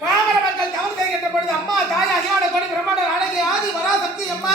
பாமர மக்கள் தவறு செய்கின்ற பொழுது அம்மா தாய் அகிலாட கொடி பிரம்மாண்ட அழகி ஆதி வராசக்தி அம்மா.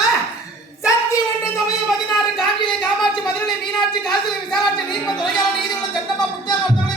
சக்தி ஒன்று சமய பதினாறு காஞ்சியை காமாட்சி மதுரை மீனாட்சி காசிரி விசாலாட்சி நீர்ம துறையாள நீதிமன்ற சட்டமா முத்தியாக துறை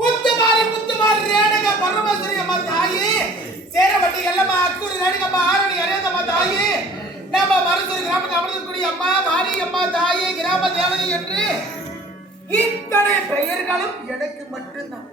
முத்துமாரி முத்துமாரி ரேணுக பரமசுரி அம்மா தாயி. சேரவட்டி எல்லம்மா அக்கூரி ரேணுகம்மா ஆரணி அரேந்தம்மா தாயி. நம்ம மருசூர் கிராமத்தில் அமர்ந்திருக்கூடிய அம்மா மாரி அம்மா தாயி கிராம தேவதை என்று இத்தனை பெயர்களும் எனக்கு மட்டும்தான்.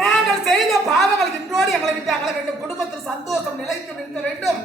நாங்கள் செய்த பாவங்கள் இன்றோடு எங்களை விட்டு அகல வேண்டும். குடும்பத்தில் சந்தோஷம் நிலைத்து நிற்க வேண்டும்.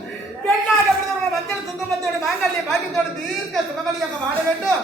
பெண்ணாக பிறந்தவர்கள் மஞ்சள் குங்குமத்தோடு மாங்கல்ய பாக்கியத்தோடு தீர்க்க சுகமலியாக வாழ வேண்டும்.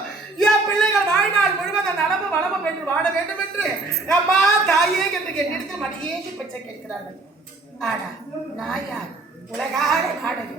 என் பிள்ளைகள் வாழ்நாள் முழுவதும் நலமும் வளமும் என்று வாழ வேண்டும் என்று அம்மா தாயே என்று கேட்டு மடியேசி பெற்ற கேட்கிறார்கள். ஆனா நான் யார் உலகாக நாடகி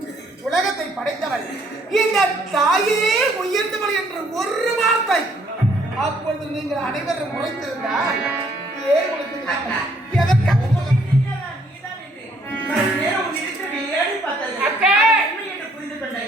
உலகத்தை படைத்தவள். இந்த தாயே உயர்ந்தவள் என்று ஒரு வார்த்தை. அப்பொழுது நீங்கள் அனைவரும் முறைத்திருந்தால்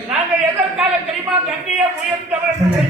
நாங்கள் எதற்காக தெரியுமா? கங்கையை உயர்ந்தவள் என்று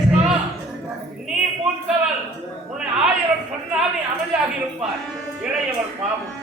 நீ மூத்தவள். உன்னை ஆயிரம் சொன்னால் நீ அமைதியாக இருப்பார் இளையவள் பாவம்.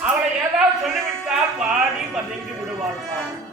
அவளை ஏதாவது சொல்லிவிட்டால் பாடி பதுங்கி விடுவாள் பாவம்.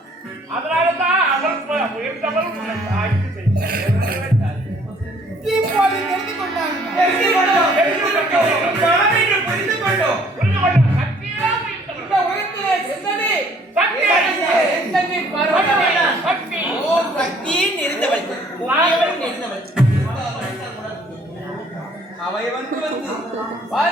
அதனால தான் அவள் ப- உயர்ந்தவள் உன்னை தாய்க்கு செய்தாள்.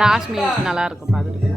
லாஸ்ட் மினிட் நல்லா இருக்கும் பார்த்துட்டு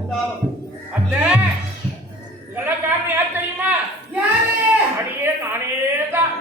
இதெல்லாம் காரணம் யார் தெரியுமா? யாரு? அடியே நானே தான்.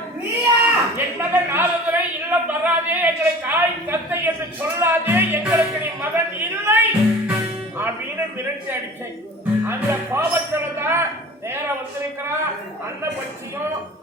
என் மகன் நாரதரை இல்லம் வராதே எங்களை தாய் என்று சொல்லாதே எங்களுக்கு நீ மகன் இல்லை. அப்படின்னு மிரட்டி அடிச்சேன். அந்த கோபத்துல தான்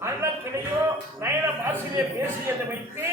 அண்ணன் பட்சியும் நயன பாசிலே பேசியதை வைத்து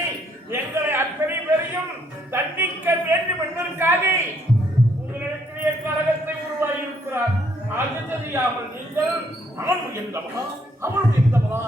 எங்களை அத்தனை பேரையும் தண்டிக்க வேண்டும் என்பதற்காக உங்களிடத்திலே கழகத்தை உருவாகியிருக்கிறார். அது தெரியாமல் நீங்கள் அவன் உயர்ந்தவனா அவன் உயர்ந்தவனா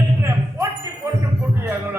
என்ற போட்டி போட்டு போட்டியாக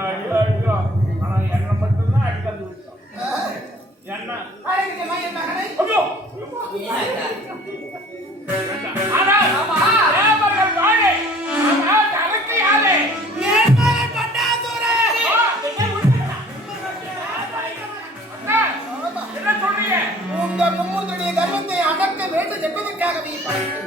இந்த மும்மூத்துடைய கர்வத்தை அடக்க வேண்டும் என்பதற்காகவே படைத்து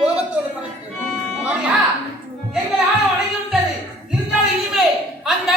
கோபத்தோடு படைத்து. எங்கள் ஆழம் அடைந்து இருந்தாலும் இனிமே அந்த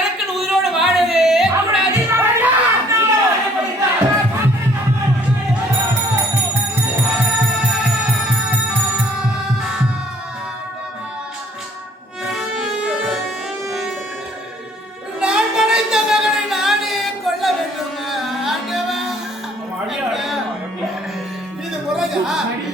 yeah,